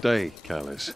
stay, Callus.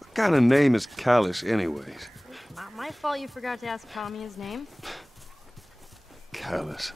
What kind of name is Callus, anyways? Not my fault you forgot to ask Tommy his name. Callus.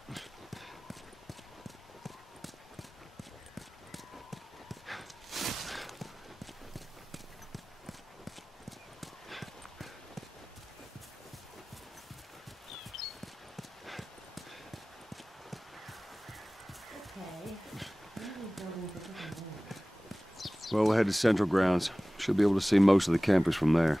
Well, we'll head to Central Grounds. Should be able to see most of the campers from there.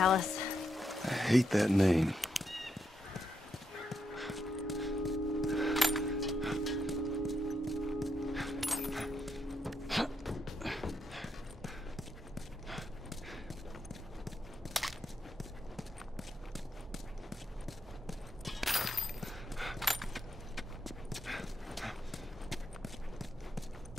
Callus. I hate that name.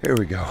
Here we go.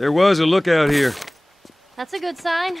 There was a lookout here. That's a good sign.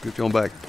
Scoot on back.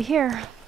I'll here.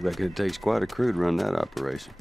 Reckon it takes quite a crew to run that operation.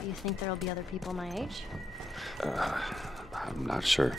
Do you think there'll be other people my age? Uh, I'm not sure.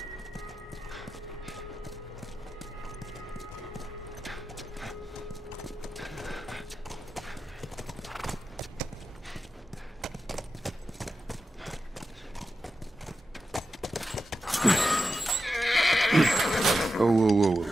Oh, whoa, whoa, whoa.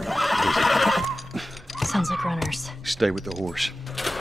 Sounds like runners. Stay with the horse.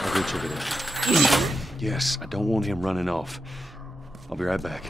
I'll reach over there. Yes, I don't want him running off. I'll be right back.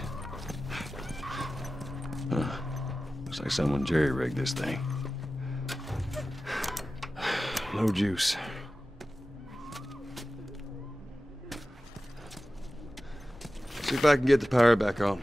Huh. Looks like someone jerry-rigged this thing. No juice. See if I can get the power back on.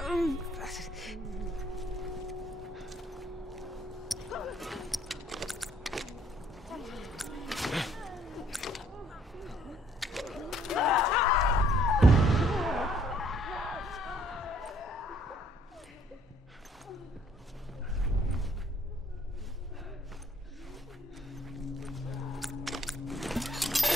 음.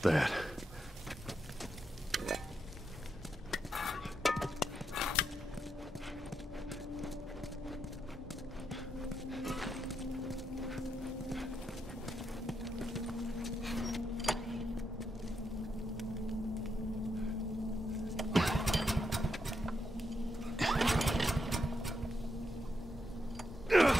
That.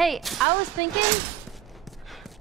Hey, I was thinking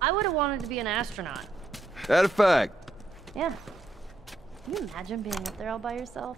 I would have wanted to be an astronaut. That a fact. Yeah. Can you imagine being up there all by yourself?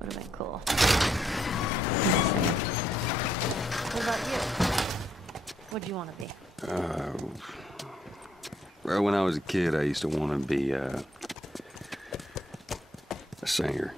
Would have been cool. What about you? What'd you want to be? Uh, Well, when I was a kid, I used to want to be uh, a singer.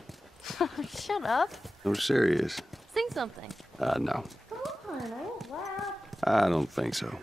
Shut up. No, serious. Sing something. Uh, no, Come on, I won't laugh. I don't think so.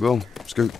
Go, scoot.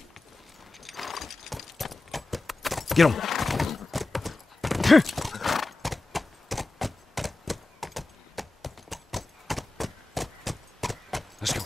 Get him. Let's go.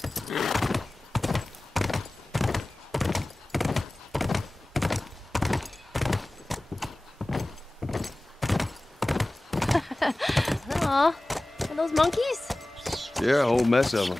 Aw, are those monkeys? Yeah, a whole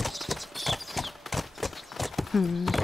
hmm.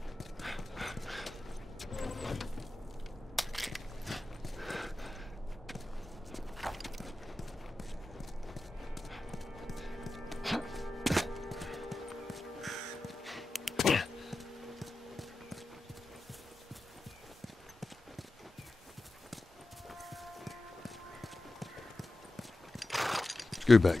Mess of them. Scoot back.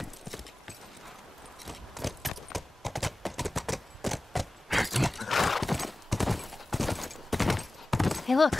Hey, look.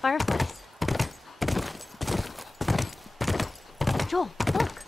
Fireflies. Joel, look.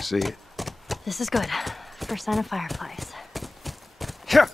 See it? This is good. First sign of fireflies. Yeah.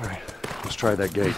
All right, let's try that gate.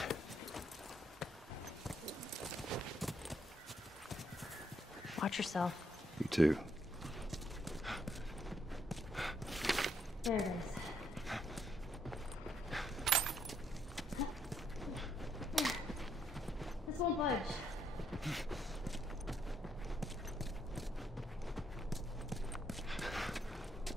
Watch yourself. You too.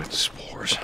It, spores.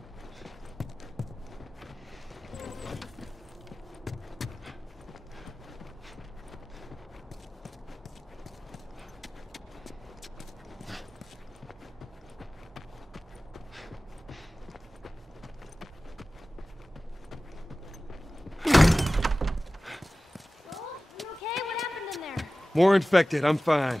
More infected. I'm fine.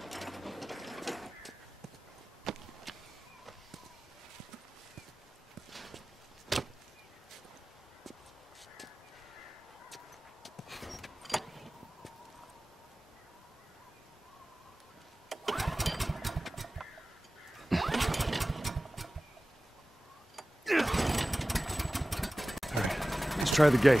Let's try the gate.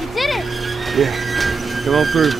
You did it! Yeah, come on through.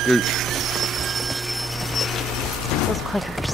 Scoot. Those clickers.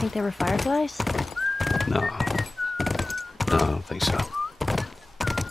Think they were fireflies? No. No, I don't think so.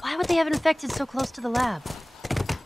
Why would they have infected so close to the lab?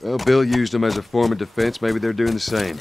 Well, Bill used them as a form of defense. Maybe they're doing the same.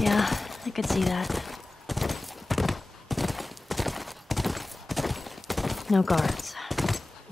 Yeah, I could see that. No guards.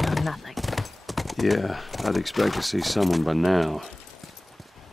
No nothing. Yeah, I'd expect to see someone by now.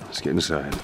Let's get inside.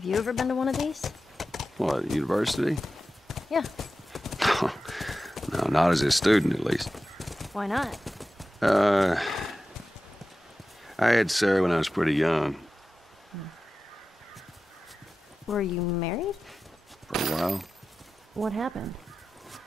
Have you ever been to one of these? What, university? Yeah. No, not as a student, at least. Why not? Uh, I had Sarah when I was pretty young. Were you married? For a while. What happened?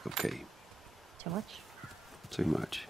Okay, Too much? too much.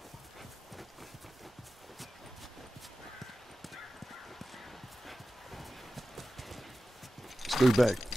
Scoot back.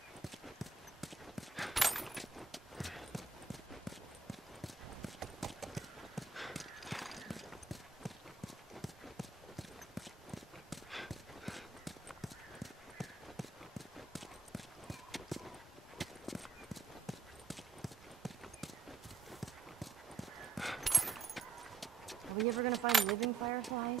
We ever gonna find living fireflies?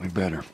We better.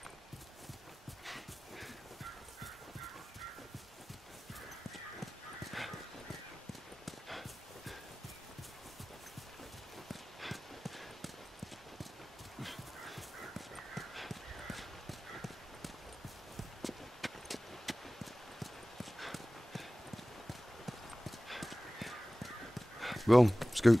Go, scoot.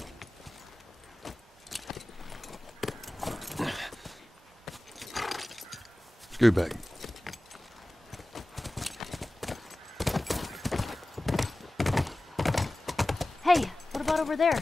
Scoot back. Hey, what about over there?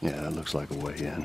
Yeah, that looks like a way in.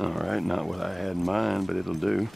All right, not what I had in mind, but it'll do.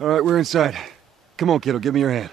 All right, we're inside. Come on, kiddo, give me your hand.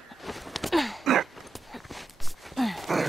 There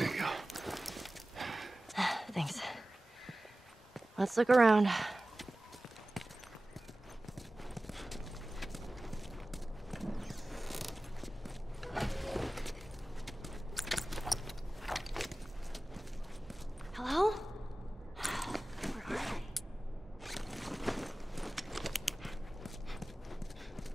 you go. Thanks. Let's look around. Hello? Where are they?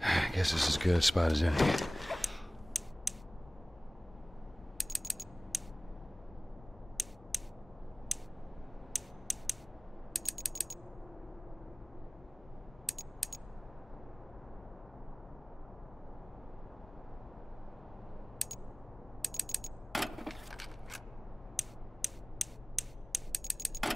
I guess this is as good a spot as any.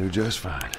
Do just fine.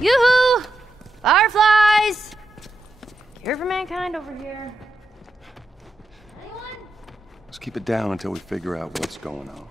Yoo-hoo! Fireflies! Care for mankind over here. Anyone? Let's keep it down until we figure out what's going on.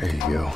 There you go.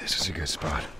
This is a good spot.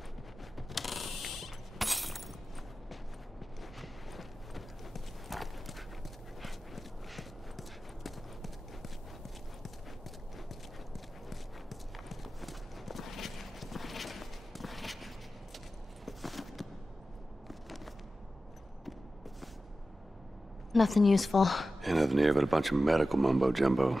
Nothing useful. Ain't nothing here but a bunch of medical mumbo jumbo.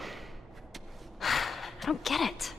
I don't get it.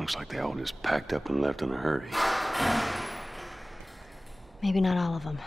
Looks like they all just packed up and left in a hurry. Maybe not all of them.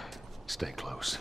Stay close.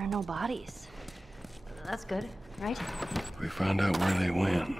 There are no bodies. That's good, right? We find out where they went.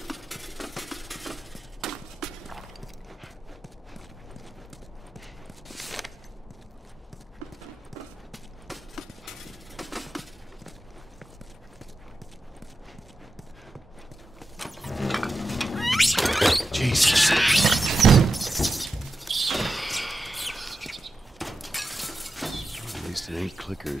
Yeah.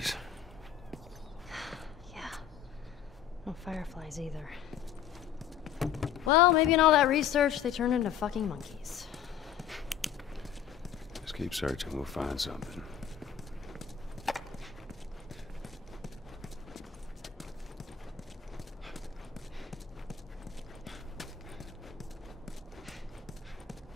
No fireflies either. Well, maybe in all that research, they turned into fucking monkeys. Just keep searching, we'll find something.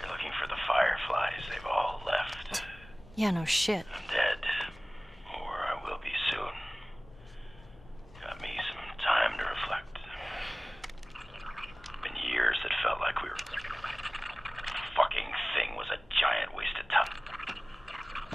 You're looking for the fireflies. They've all left. Yeah, no shit. I'm dead. Or I will be soon. Got me some time to reflect. Been years that felt like we were. Fucking thing was a giant waste of time.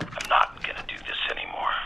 I'm not gonna do this anymore.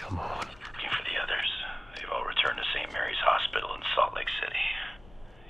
Come on. Looking for the others. They've all returned to St. Mary's Hospital in Salt Lake City.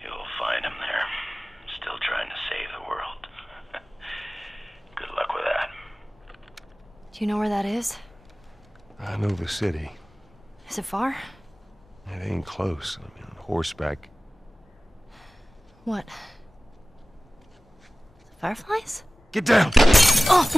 You'll find them there. Still trying to save the world. Good luck with that. Do you know where that is? I know the city. Is it far? It ain't close. I mean, on horseback. What? The fireflies? Get down! What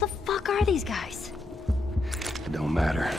the fuck are these guys? It don't matter.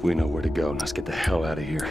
We know where to go. Let's get the hell out of here.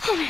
后面。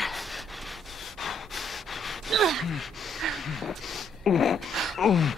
嗯嗯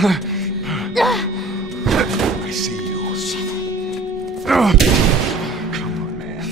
I see you. Oh, shit. Come on, man.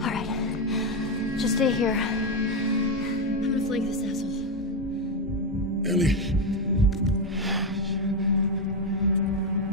Alright. Just stay here. I'm gonna flank this asshole. Ellie.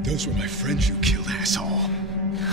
Those were my friends you killed, asshole.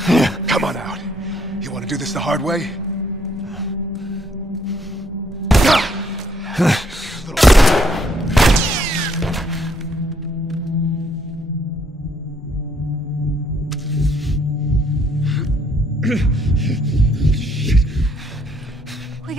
Come on out. You want to do this the hard way?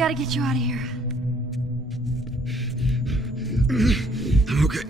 Gotta get you out of here. I'm okay.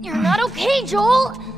You're not okay, Joel!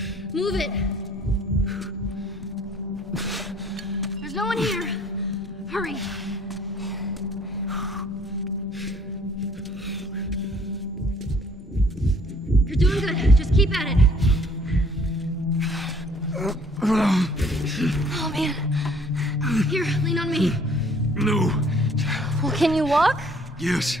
Can you walk? Yes.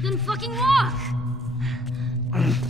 Then fucking walk!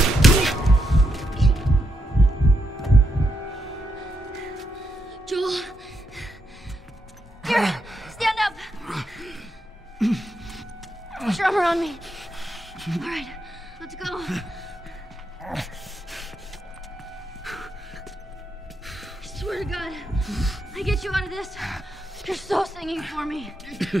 You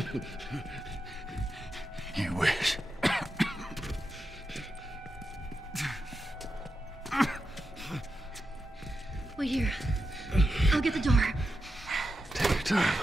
wish. Wait here. I'll get the door. Take your time.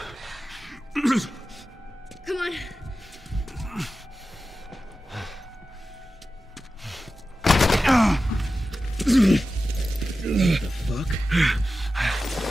Come on. fuck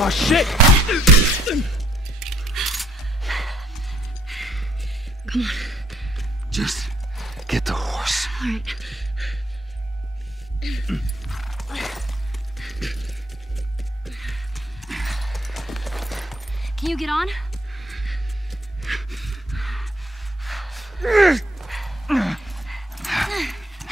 Oh shit! Come on. Just get the horse. All right.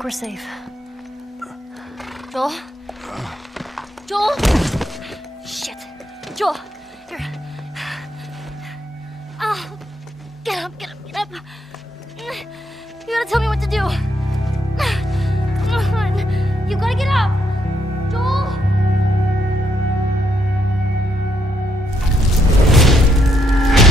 Think we're safe. Joel?